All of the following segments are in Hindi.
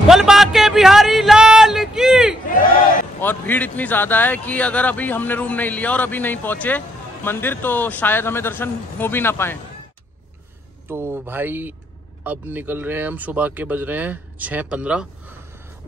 बलबा के बिहारी लाल की। और भीड़ इतनी ज़्यादा है कि अगर अभी हमने रूम नहीं लिया और अभी नहीं पहुँचे मंदिर तो शायद हमें दर्शन हो भी ना पाए। तो भाई, अब निकल रहे हैं हम, सुबह के बज रहे हैं छः पंद्रह।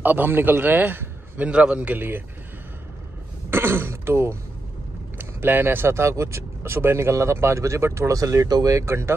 अब हम निकल रहे हैं वृंदावन के लिए। तो प्लान ऐसा था, कुछ सुबह निकलना था पाँच बजे बट थोड़ा सा लेट हो गया एक घंटा।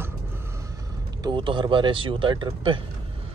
तो वो तो हर बार ऐसे होता है ट्रिप पे।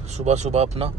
सुबह सुबह अपना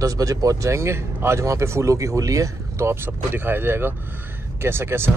दस बजे पहुँच जाएँगे। आज वहाँ पे फूलों की होली है तो आप सबको दिखाया जाएगा कैसा कैसा,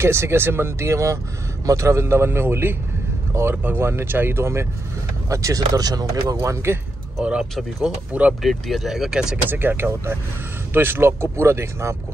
कैसे कैसे मनती है वहाँ मथुरा वृंदावन में होली। और भगवान ने चाहिए तो हमें अच्छे से दर्शन होंगे भगवान के, और आप सभी को पूरा अपडेट दिया जाएगा कैसे कैसे क्या क्या होता है। तो इस ब्लॉग को पूरा देखना आपको।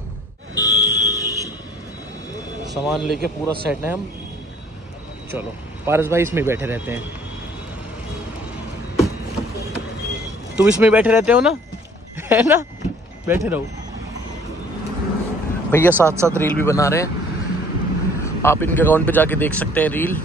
सामान लेके पूरा सेट है हम। चलो, पारस भाई इसमें बैठे रहते हैं। तुम इसमें बैठे रहते हो ना? है ना? बैठे रहो। भैया साथ साथ रील भी बना रहे हैं। आप इनके अकाउंट पे जाके देख सकते हैं रील।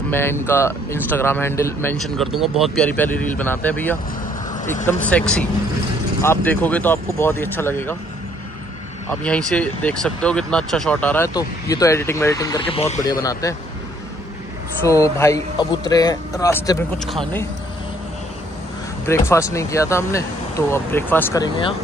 मैं इनका इंस्टाग्राम हैंडल मेंशन कर दूँगा। बहुत प्यारी प्यारी रील बनाते हैं भैया। एकदम सेक्सी आप देखोगे तो आपको बहुत ही अच्छा लगेगा। आप यहीं से देख सकते हो कितना अच्छा शॉट आ रहा है। तो ये तो एडिटिंग वेडिटिंग करके बहुत बढ़िया बनाते हैं। सो so, भाई अब उतरे हैं। रास्ते में कुछ खाने। ब्रेकफास्ट नहीं किया था हमने तो अब ब्रेकफास्ट करेंगे यहाँ।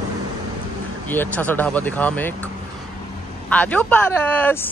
ये अच्छा सा ढाबा दिखा हमें एक। आजो पारस!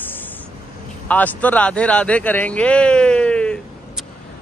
आज तो राधे राधे करेंगे।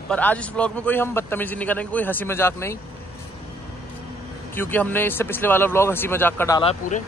पर आज इस ब्लॉग में कोई हम बदतमीजी नहीं करेंगे, कोई हँसी मज़ाक नहीं। क्योंकि हमने इससे पिछले वाला ब्लॉग हँसी मज़ाक का डाला है पूरे।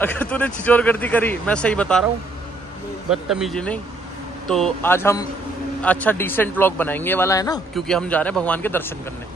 अगर तूने छिचोर गर्दी करी, मैं सही बता रहा हूँ। बदतमीजी नहीं। तो आज हम अच्छा डिसेंट ब्लॉग बनाएँगे वाला है ना? क्योंकि हम जा रहे हैं भगवान के दर्शन करने।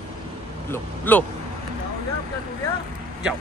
लो लो। जाओ।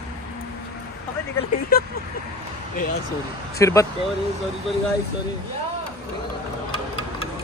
फिर बत sorry sorry sorry guys sorry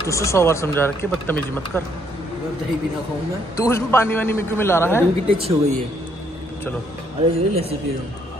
तुझसे सौ बार समझा रखे बदतमीजी मत कर। दही भी ना खाऊं मैं। तू उसमें पानी वानी में क्यों मिला रहा है? कितनी अच्छी हो गई है चलो। अरे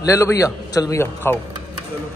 ले लो भैया चल भैया खाओ। चल।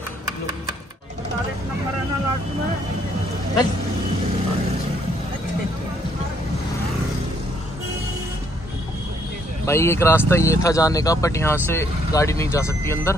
भाई एक रास्ता ये था जाने का बट यहाँ से गाड़ी नहीं जा सकती अंदर।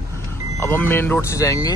अब हम मेन रोड से जाएँगे।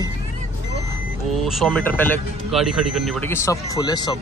वो सौ मीटर पहले गाड़ी खड़ी करनी पड़ेगी। सब फुल है सब।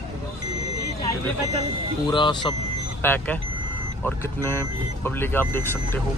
पूरा सब पैक है। और कितने पब्लिक आप देख सकते हो।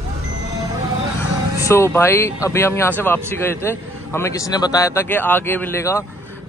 सो so, भाई अभी हम यहाँ से वापसी गए थे। हमें किसी ने बताया था कि आगे मिलेगा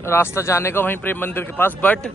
रास्ता जाने का वहीं प्रेम मंदिर के पास। बट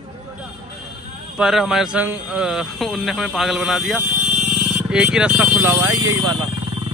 पर हमारे संग उनने हमें पागल बना दिया। एक ही रास्ता खुला हुआ है यही वाला।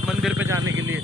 मंदिर पे जाने के लिए।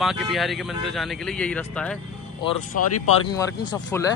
बांके बिहारी के मंदिर जाने के लिए यही रास्ता है। और सारी पार्किंग वार्किंग सब फुल है।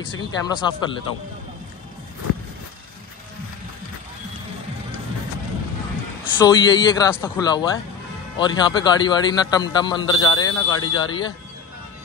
एक सेकंड कैमरा साफ़ कर लेता हूँ। सो so, यही एक रास्ता खुला हुआ है। और यहाँ पे गाड़ी वाड़ी ना टम टम अंदर जा रहे हैं ना गाड़ी जा रही है।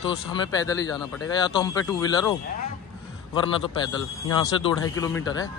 तो हमें पैदल ही जाना पड़ेगा। या तो हम पे टू व्हीलर हो वरना तो पैदल। यहाँ से दो ढाई किलोमीटर है।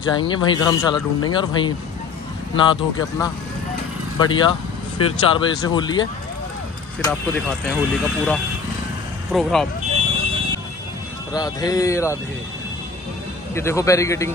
जाएँगे वहीं धर्मशाला ढूंढेंगे और वहीं नहा धो के अपना बढ़िया, फिर चार बजे से होली है। फिर आपको दिखाते हैं होली का पूरा प्रोग्राम राधे राधे। ये देखो बैरिकेडिंग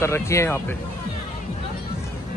कर रखी है यहाँ पे।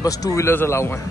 बस टू व्हीलर्स अलाउ हैं।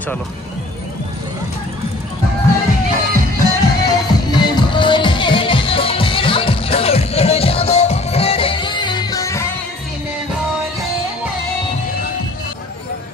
चलो।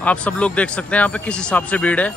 आप सब लोग देख सकते हैं यहाँ पे किस हिसाब से भीड़ है।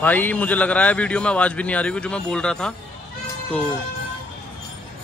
भाई, मुझे लग रहा है वीडियो में आवाज़ भी नहीं आ रही जो मैं बोल रहा था। तो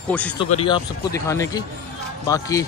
कोशिश तो करिए आप सबको दिखाने की। बाकी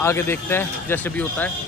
आगे देखते हैं, जैसे भी होता है।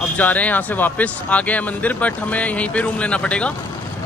अब जा रहे हैं यहाँ से वापस। आ गए हैं मंदिर बट हमें यहीं पे रूम लेना पड़ेगा।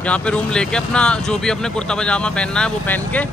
यहाँ पे रूम लेके अपना जो भी अपने कुर्ता पजामा पहनना है वो पहन के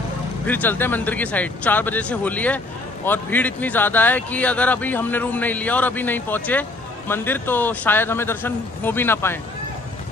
फिर चलते हैं मंदिर की साइड चार बजे से होली है और भीड़ इतनी ज़्यादा है कि अगर अभी हमने रूम नहीं लिया और अभी नहीं पहुँचे मंदिर तो शायद हमें दर्शन हो भी ना पाए।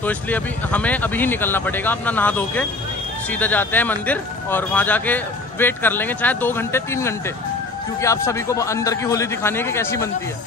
तो इसलिए अभी हमें अभी ही निकलना पड़ेगा, अपना नहा धो के सीधा जाते हैं मंदिर और वहाँ जाके वेट कर लेंगे, चाहे दो घंटे, तीन घंटे, क्योंकि आप सभी को अंदर की होली दिखानी है कि कैसी बनती है।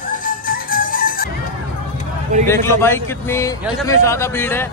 देख लो भाई, कितनी कितनी ज़्यादा भीड़ है,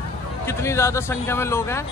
कितनी ज़्यादा संख्या में लोग हैं।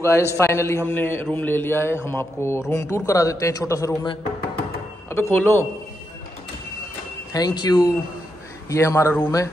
गाइस फाइनली हमने रूम ले लिया है। हम आपको रूम टूर करा देते हैं, छोटा सा रूम है। अबे खोलो। थैंक यू ये हमारा रूम है।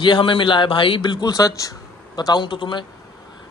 ये हमें मिला है भाई, बिल्कुल सच। बताऊँ तो तुम्हें।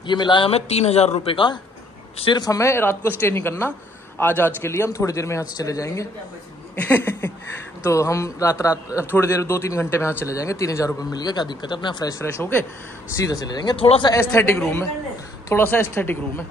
ये मिला है हमें तीन हज़ार रुपये का। सिर्फ़ हमें रात को स्टे नहीं करना। आज आज के लिए हम थोड़ी देर में यहाँ से चले जाएँगे। तो हम रात रात, थोड़ी देर, दो तीन घंटे में यहाँ चले जाएँगे। तीन हज़ार रुपये मिल गया। क्या दिक्कत है? अपना फ्रेश फ्रेश होके सीधा चले जाएँगे। थोड़ा सा एस्थेटिक रूम है। थोड़ा सा एस्थेटिक रूम है।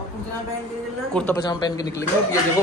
कुर्ता पजामा पहन के निकलेंगे। ये देखो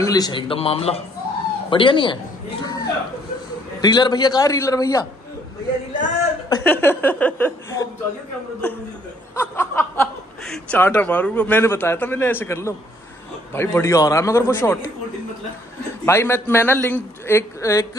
इंग्लिश है एकदम मामला। बढ़िया नहीं है? रीलर भैया कहा है? रीलर भैया। चाटा मारूँगा। मैंने बताया था, मैंने ऐसे कर लो। भाई बढ़िया आ रहा है, मगर वो शॉट भाई मैं मैं ना लिंक एक एक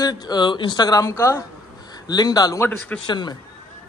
इंस्टाग्राम का लिंक डालूँगा डिस्क्रिप्शन में।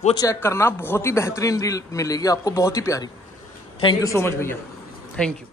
वो चेक करना, बहुत ही बेहतरीन रील मिलेगी आपको, बहुत ही प्यारी। थैंक यू सो मच भैया. थैंक यू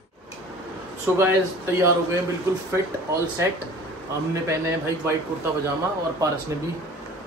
सो गाइस तैयार हो गए बिल्कुल फिट ऑल सेट हमने पहने हैं भाई वाइट कुर्ता पजामा और पारस ने भी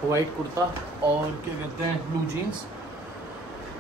वाइट कुर्ता और क्या कहते हैं ब्लू जीन्स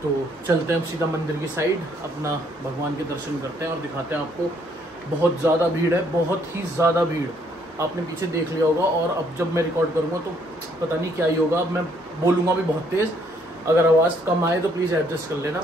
तो चलते हैं अब सीधा मंदिर की साइड अपना भगवान के दर्शन करते हैं और दिखाते हैं आपको. बहुत ज़्यादा भीड़ है, बहुत ही ज़्यादा भीड़. आपने पीछे देख लिया होगा और अब जब मैं रिकॉर्ड करूँगा तो पता नहीं क्या ही होगा. अब मैं बोलूँगा भी बहुत तेज़. अगर आवाज़ कम आए तो प्लीज़ एडजस्ट कर लेना.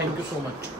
थैंक यू सो मच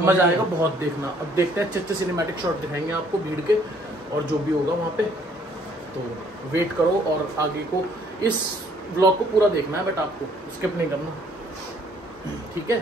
मज़ा आएगा बहुत देखना। अब देखते हैं अच्छे अच्छे सिनेमैटिक शॉट दिखाएँगे आपको भीड़ के, और जो भी होगा वहाँ पे। तो वेट करो और आगे को इस ब्लॉग को पूरा देखना है बट आपको स्किप नहीं करना। ठीक है?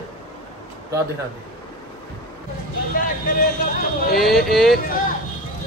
राधे राधे। ए ए,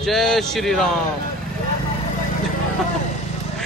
जय श्री राम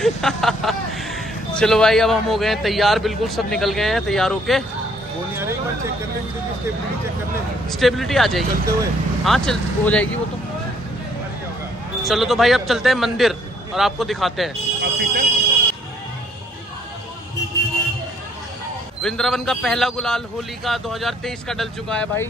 चलो भाई, अब हम हो गए हैं तैयार। बिल्कुल सब निकल गए हैं तैयार होके। वो नहीं आ रही पर चेक कर ले वीडियो स्टेबिलिटी चेक कर ले। स्टेबिलिटी आ जाएगी। चलते हुए। हाँ चल हो जाएगी वो तो। चलो तो भाई अब चलते हैं मंदिर और आपको दिखाते हैं। वृंदावन का पहला गुलाल होली का 2023 का डल चुका है भाई।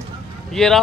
ये रहा।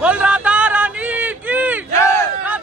बोल राधा रानी की जय।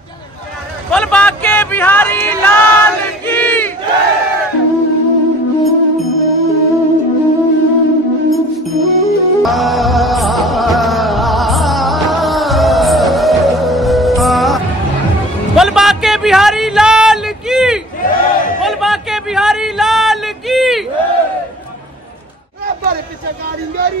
मेरी, मारी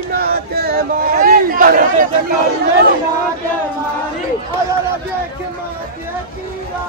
मेरी मारी। अरे देख माते कीरा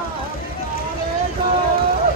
रे गो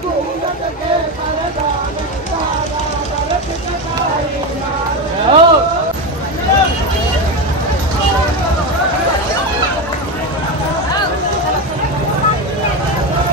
भूलत के दादा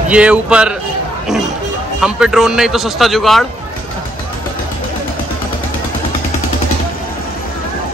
ये ऊपर, हम पे ड्रोन नहीं तो सस्ता जुगाड़।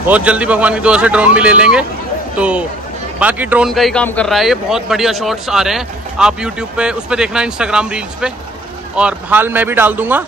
बहुत जल्दी भगवान की दुआ से ड्रोन भी ले लेंगे। तो बाकी ड्रोन का ही काम कर रहा है ये, बहुत बढ़िया शॉट्स आ रहे हैं। आप यूट्यूब पे, उस पर देखना इंस्टाग्राम रील्स पे। और हाल मैं भी डाल दूँगा।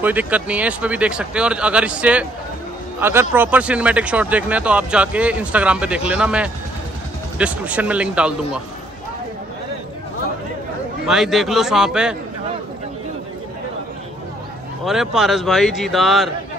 कोई दिक्कत नहीं है, इस पर भी देख सकते हैं। और अगर इससे, अगर प्रॉपर सिनेमेटिक शॉट देखने हैं तो आप जाके इंस्टाग्राम पे देख लेना। मैं डिस्क्रिप्शन में लिंक डाल दूँगा। भाई देख लो, सांप है। अरे पारस भाई, जीदार।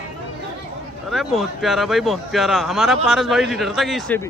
अरे बहुत प्यारा भाई, बहुत प्यारा। हमारा पारस भाई नहीं डरता कि इससे भी।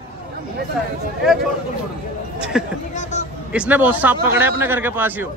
इसने बहुत सांप पकड़े अपने घर के पास ही हो।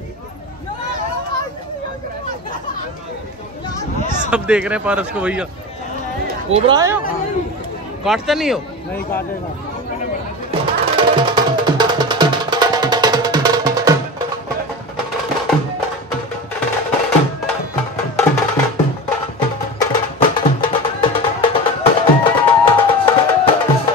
सब देख रहे हैं पारस को भैया। कोबरा आया काटते नहीं हो? नहीं काटेगा।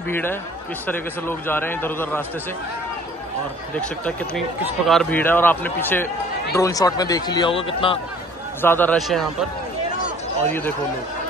कितनी भीड़ है, किस तरीके से लोग जा रहे हैं इधर उधर रास्ते से, और देख सकते हैं कितनी, किस प्रकार भीड़ है, और आपने पीछे ड्रोन शॉट में देख लिया होगा कितना ज़्यादा रश है यहाँ पर। और ये देखो लोग।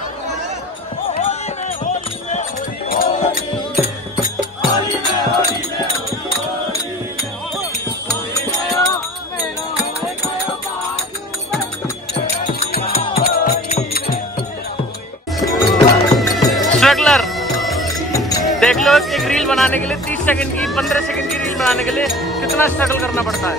देख लो, एक रील बनाने के लिए 30 सेकंड की 15 सेकंड की रील बनाने के लिए कितना स्ट्रगल करना पड़ता है।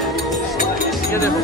ये देखो,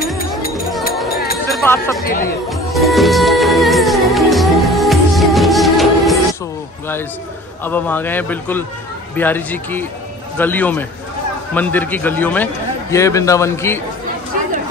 सिर्फ़ आप सबके लिए। सो गाइस अब हम आ गए हैं बिल्कुल बिहारी जी की गलियों में, मंदिर की गलियों में। ये वृंदावन की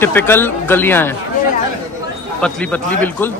टिपिकल गलियाँ हैं। पतली पतली बिल्कुल।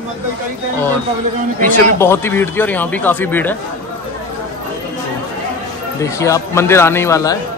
और पीछे भी बहुत ही भीड़ थी और यहाँ भी काफ़ी भीड़ है। देखिए, आप मंदिर आने ही वाला है।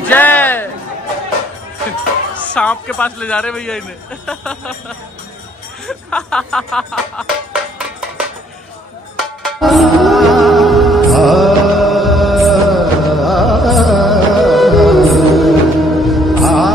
जय। सांप के पास ले जा रहे भैया इन्हें।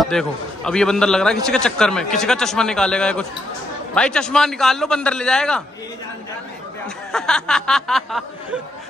देखो, अब ये बंदर लग रहा है किसी के चक्कर में। किसी का चश्मा निकालेगा या कुछ। भाई, चश्मा निकाल लो, बंदर ले जाएगा।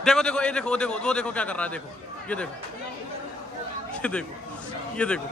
देखो देखो ये देखो वो देखो वो देखो क्या कर रहा है देखो ये देखो ये देखो ये देखो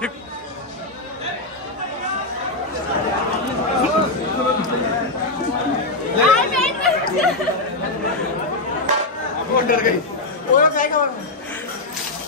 देखो।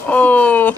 ओ।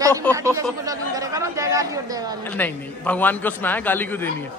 नहीं नहीं भगवान को उसमें है गाली क्यों देनी है?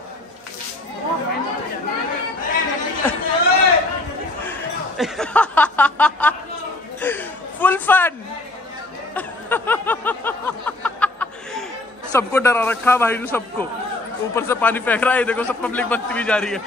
फुल फन सबको डरा रखा भाई ने सबको। ऊपर से पानी फेंक रहा है, देखो सब पब्लिक बत्ती भी जा रही है।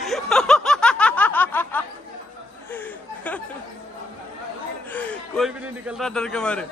कोई भी नहीं निकल रहा डर के मारे।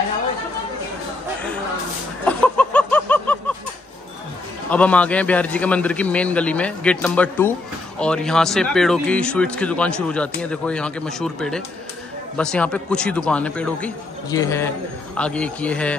अब हम आ गए हैं बिहार जी के मंदिर की मेन गली में गेट नंबर टू और यहाँ से पेड़ों की स्वीट्स की दुकान शुरू हो जाती है। देखो यहाँ के मशहूर पेड़े बस यहाँ पे कुछ ही दुकान है पेड़ों की। ये है, आगे एक ये है।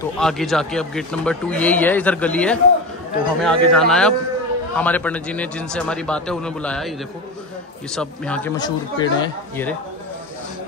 तो आगे जाके अब गेट नंबर टू यही है, इधर गली है। तो हमें आगे जाना है अब। हमारे पंडित जी ने जिनसे हमारी बात है, उन्हें बुलाया। ये देखो, ये सब यहाँ के मशहूर पेड़ हैं। ये रे,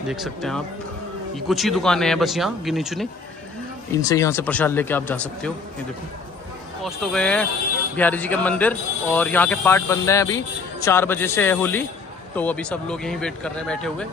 देख सकते हैं आप। ये कुछ ही दुकानें हैं बस यहाँ गिनी चुनी इनसे यहाँ से प्रसाद लेके आप जा सकते हो, ये देखो। पहुँच तो गए हैं बिहारी जी के मंदिर और यहाँ के पार्ट बंद हैं अभी, चार बजे से है होली तो अभी सब लोग यहीं वेट कर रहे हैं बैठे हुए।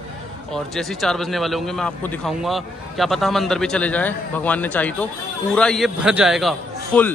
और जैसे ही चार बजने वाले होंगे, मैं आपको दिखाऊँगा, क्या पता हम अंदर भी चले जाएँ, भगवान ने चाहिए तो। पूरा ये भर जाएगा फुल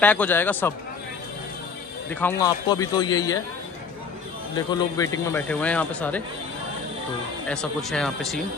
पैक हो जाएगा सब। दिखाऊँगा आपको, अभी तो यही है। देखो लोग वेटिंग में बैठे हुए हैं यहाँ पे सारे तो ऐसा कुछ है यहाँ पे सीन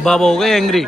बाबा हो गए एंग्री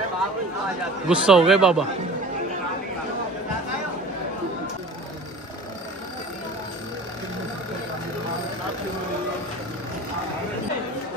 गुस्सा हो गए बाबा।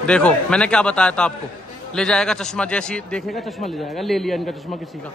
देखो, मैंने क्या बताया था आपको? ले जाएगा चश्मा, जैसी देखेगा चश्मा, ले जाएगा। ले लिया इनका चश्मा किसी का।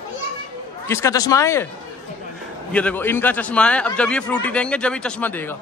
किसका चश्मा है ये? ये देखो, इनका चश्मा है। अब जब ये फ्रूटी देंगे, जब ही चश्मा देगा।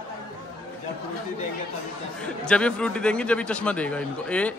जब ये फ्रूटी देंगे जब ही चश्मा देगा इनको। ए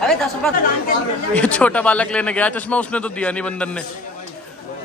अरे दस रुपये ये छोटा बालक लेने गया चश्मा उसने तो दिया नहीं बंदर ने।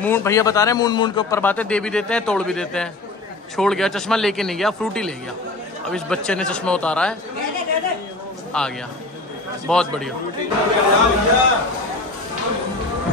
मून भैया बता रहे हैं मून मून के ऊपर बातें दे भी देते हैं तोड़ भी देते हैं। छोड़ गया चश्मा लेके नहीं गया फ्रूटी ले गया। अब इस बच्चे ने चश्मा उतारा है। आ गया। बहुत बढ़िया।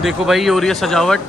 देखो भाई, ये हो रही है सजावट।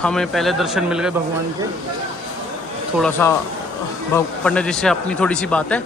हमें पहले दर्शन मिल गए भगवान के। थोड़ा सा पंडित जी से अपनी थोड़ी सी बात है।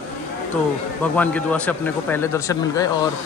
तो भगवान की दुआ से अपने को पहले दर्शन मिल गए और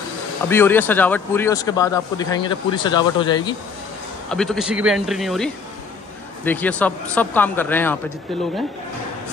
अभी हो रही है सजावट पूरी, उसके बाद आपको दिखाएँगे जब पूरी सजावट हो जाएगी। अभी तो किसी की भी एंट्री नहीं हो रही। देखिए, सब सब काम कर रहे हैं यहाँ पे, जितने लोग हैं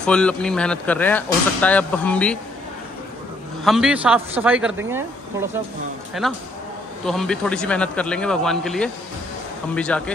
फुल अपनी मेहनत कर रहे हैं। हो सकता है अब हम भी हम भी साफ़ सफ़ाई कर देंगे, थोड़ा सा, है ना? तो हम भी थोड़ी सी मेहनत कर लेंगे भगवान के लिए। हम भी जाके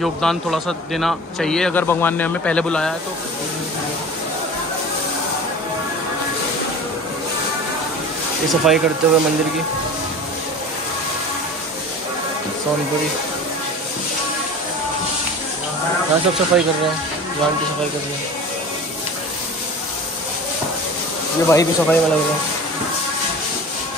योगदान थोड़ा सा देना चाहिए अगर भगवान ने हमें पहले बुलाया है तो। ये सफ़ाई करते हुए मंदिर की। सोनपुरी। यहाँ सब सफ़ाई कर रहे हैं ये आंटी सफ़ाई कर रही है। ये भाई भी सफ़ाई में लग रहे हैं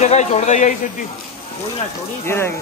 जगह ही छोड़ दी यही सिटी ये रहेगी।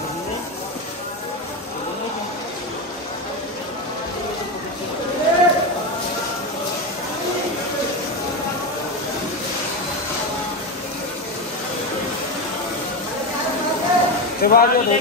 बाद वो धोने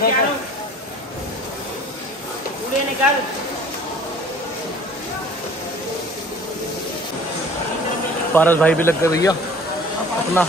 का पारस भाई भी लग गए भैया अपना।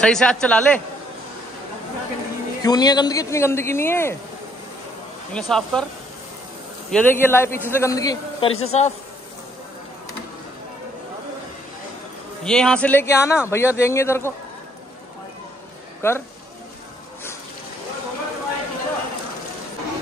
सही से हाथ चला ले। क्यों नहीं है गंदगी? इतनी गंदगी नहीं है। इन्हें साफ़ कर। ये देखिए लाए पीछे से गंदगी। कर इसे साफ़। ये यहाँ से लेके आना भैया देंगे इधर को। कर।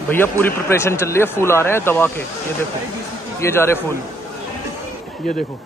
भैया पूरी प्रिपरेशन चल रही है फूल आ रहे हैं दवा के। ये देखो ये जा रहे फूल। ये देखो।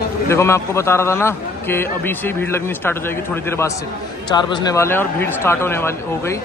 देखो, मैं आपको बता रहा था ना कि अभी से ही भीड़ लगनी स्टार्ट हो जाएगी थोड़ी देर बाद से। चार बजने वाले हैं और भीड़ स्टार्ट होने वाली हो गई।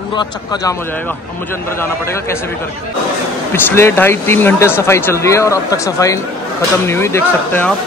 पूरा चक्का जाम हो जाएगा। अब मुझे अंदर जाना पड़ेगा, कैसे भी करके। पिछले ढाई तीन घंटे सफ़ाई चल रही है और अब तक सफ़ाई ख़त्म नहीं हुई, देख सकते हैं आप।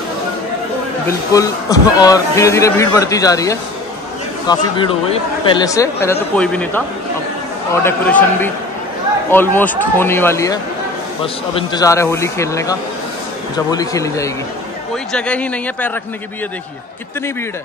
बिल्कुल, और धीरे धीरे भीड़ बढ़ती जा रही है। काफ़ी भीड़ हो गई पहले से, पहले तो कोई भी नहीं था। अब और डेकोरेशन भी ऑलमोस्ट होने वाली है। बस अब इंतज़ार है होली खेलने का, जब होली खेली जाएगी। कोई जगह ही नहीं है पैर रखने की भी ये देखिए। कितनी भीड़ है।